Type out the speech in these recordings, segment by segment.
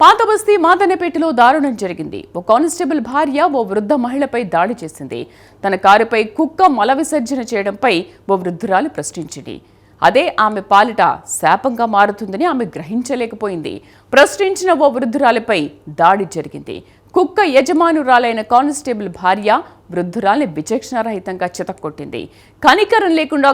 పాతబస్తీ మాదనపేటలో దారుణం జరిగింది. ఓ కానిస్టేబుల్ భార్య ఓ వృద్ధ మహిళపై దాడి చేసింది. తన కారుపై కుక్క మల విసర్జన చేయడంపై ఓ వృద్ధురాలు ప్రశ్నించింది. అదే ఆమె పాలిట శాపంగా మారుతుందని ఆమె గ్రహించలేకపోయింది. ప్రశ్నించిన ఓ వృద్ధురాలిపై దాడి జరిగింది. కుక్క యజమానురాలైన కానిస్టేబుల్ భార్య వృద్ధురాల్ని విచక్షణారహితంగా చితక్కొట్టింది. కనికరం లేకుండా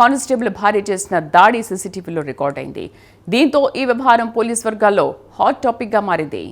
కానిస్టేబుల్ భార్య చేసిన దాడి సీసీటీవీలో రికార్డ్ అయింది దీంతో ఈ వ్యవహారం పోలీస్ వర్గాల్లో హాట్ టాపిక్గా మారింది.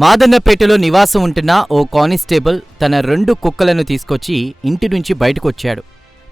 మాదన్నపేటలో నివాసం ఉంటున్న ఓ కానిస్టేబుల్ తన రెండు కుక్కలను తీసుకొచ్చి ఇంటి నుంచి బయటకొచ్చాడు.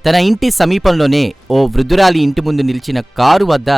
తన ఇంటి సమీపంలోనే ఓ వృద్ధురాలి ఇంటి ముందు నిలిచిన కారు వద్ద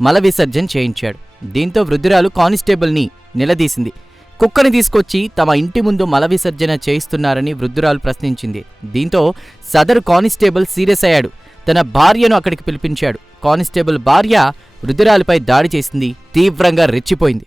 మల విసర్జన చేయించాడు. దీంతో వృద్ధురాలు కానిస్టేబుల్ని నిలదీసింది. కుక్కని తీసుకొచ్చి తమ ఇంటి ముందు మల విసర్జన చేయిస్తున్నారని వృద్ధురాలు ప్రశ్నించింది. దీంతో సదరు కానిస్టేబుల్ సీరియస్ అయ్యాడు. తన భార్యను అక్కడికి పిలిపించాడు. కానిస్టేబుల్ భార్య వృద్ధురాలిపై దాడి చేసింది. తీవ్రంగా రెచ్చిపోయింది.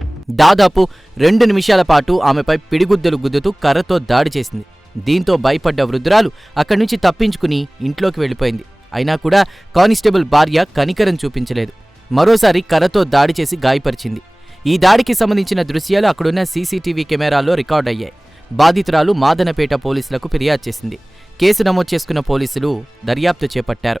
దాదాపు రెండు నిమిషాల పాటు ఆమెపై పిడిగుద్దులు గుద్దుతూ కర్రతో దాడి చేసింది. దీంతో భయపడ్డ వృద్ధురాలు అక్కడి నుంచి తప్పించుకుని ఇంట్లోకి వెళ్ళిపోయింది. అయినా కూడా కానిస్టేబుల్ భార్య కనికరం చూపించలేదు. మరోసారి కర్రతో దాడి చేసి గాయపరిచింది. ఈ దాడికి సంబంధించిన దృశ్యాలు అక్కడున్న సీసీటీవీ కెమెరాల్లో రికార్డ్ అయ్యాయి. బాధితురాలు మాదనపేట పోలీసులకు ఫిర్యాదు చేసింది. కేసు నమోదు చేసుకున్న పోలీసులు దర్యాప్తు చేపట్టారు.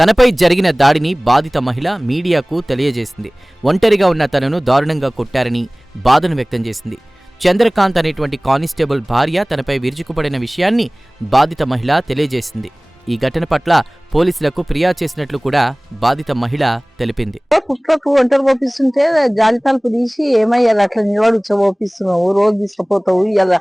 తనపై జరిగిన దాడిని బాధిత మహిళ మీడియాకు తెలియజేసింది. ఒంటరిగా ఉన్న తనను దారుణంగా కొట్టారని బాధను వ్యక్తం చేసింది. చంద్రకాంత్ అనేటువంటి కానిస్టేబుల్ భార్య తనపై విరుచుకుపడిన విషయాన్ని బాధిత మహిళ తెలియజేసింది. ఈ ఘటన పట్ల పోలీసులకు ఫిర్యాదు చేసినట్లు కూడా బాధిత మహిళ తెలిపింది. కుక్కకు ఒంటరి పోపిస్తుంటే జాలి తలుపు తీసి ఏమయ్యారు? అట్లా నిలబడి ఉచ్చ పోపిస్తున్నావు రోజు తీసుకుపోతావు ఇలా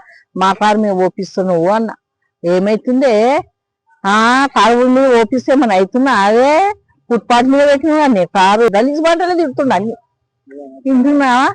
మా కారు మీద పోపిస్తున్నావు అన్న. ఏమైతుందే? ఆ కారు మీద మన అవుతున్నా అదే ఫుట్పాత్ మీద పెట్టిన కారు గలీజ్ బాటలే తిడుతుండ అన్ని. తింటున్నావా?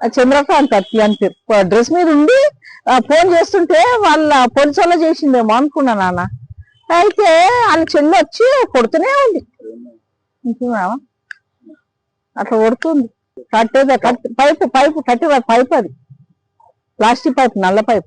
చంద్రకాంత్ అట్లా అని డ్రెస్ మీద ఉండి ఫోన్ చేస్తుంటే వాళ్ళ పోలీసు వాళ్ళ చేసిందేమో అనుకున్నా నాన్న. అయితే వాళ్ళ చెల్లి వచ్చి కొడుతూనే ఉంది. వింటున్నావా అట్లా కొడుతుంది. కట్టేదే కట్ పైపు పైపు కట్టే పైప్ అది. ప్లాస్టిక్ పైప్ నల్ల పైప్.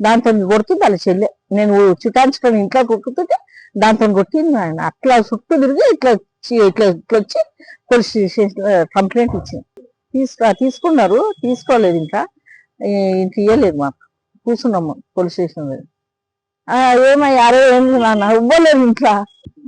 దాంతో కొడుతుంది వాళ్ళ చెల్లె. నేను చిటాంచుకొని ఇంట్లో కొట్టుతుంటే దాంతో కొట్టింది ఆయన. అట్లా చుట్టూ తిరిగి ఇట్లా ఇట్లా ఇట్లా వచ్చి పోలీస్ స్టేషన్ కంప్లైంట్ ఇచ్చింది. తీసుకు తీసుకున్నారు. తీసుకోలేదు ఇంకా. ఇంక ఇయ్యలేదు మాకు. కూర్చున్నాము పోలీస్ స్టేషన్ ఆ, ఏమయ్యా అరే ఏంది నాన్న? ఇవ్వలేదు ఇంట్లో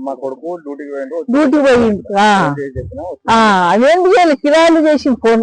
మా కొడుకు డ్యూటీకి పోయిండు. డ్యూటీ పోయింది ఆ. చేసి చెప్పినా ఆ, అదేం చేయాలి? కిరాయిలు చేసి ఫోన్.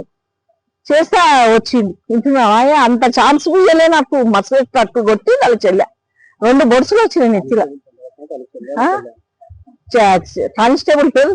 చేస్తా వచ్చింది. వింటున్నావా? అంత ఛాన్స్ ఇయ్యలే నాకు. మసలు కట్టు కొట్టి వాళ్ళ చెల్లె. రెండు బొడుసులు వచ్చినాయి నెత్తిలో. కానిస్టేబుల్ పేరు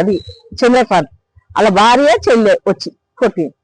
అది చంద్రకాంత్ వాళ్ళ భార్య చెల్లె వచ్చి కొట్టింది.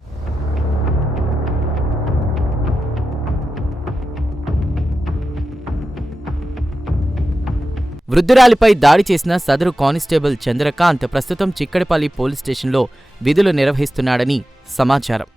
వృద్ధురాలిపై దాడి చేసిన సదరు కానిస్టేబుల్ చంద్రకాంత్ ప్రస్తుతం చిక్కడపల్లి పోలీస్ స్టేషన్లో విధులు నిర్వహిస్తున్నాడని సమాచారం.